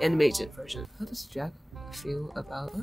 Animated version. How does Jack feel about? Huh?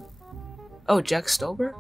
Oh, Jack Stauber.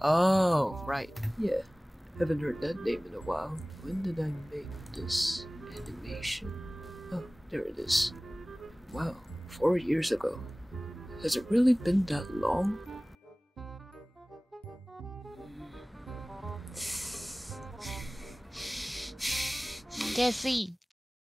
Oh, right. Yeah, haven't heard that name in a while. When did I make this animation? Oh, there it is. Wow, four years ago. Has it really been that long? Jesse,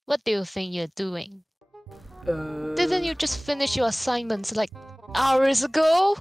what do you think you're doing? Uh, Didn't you just finish your assignments like hours ago?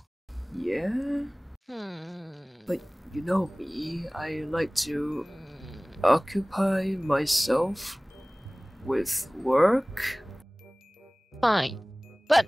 Yeah, Hmm. but you know me, I like to occupy myself with work. Fine. But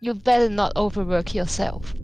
you better not overwork yourself.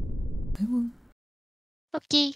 I will. Okay.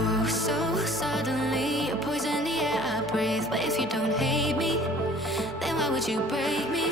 Oh, so suddenly you're poison the air I breathe. But if you don't hate me, then why would you break me?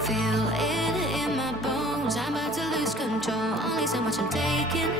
Feel it in my bones. I'm about to lose control. Only so much I'm taking.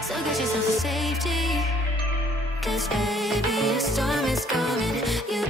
So get yourself to safety. Cause baby, a storm is coming. You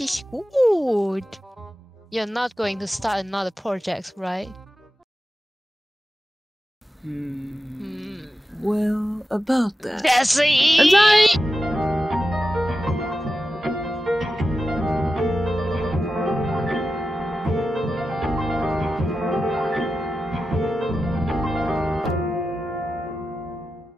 is good. You're not going to start another project, right? Hmm. Hmm. Well, about that. That's it. I'm sorry.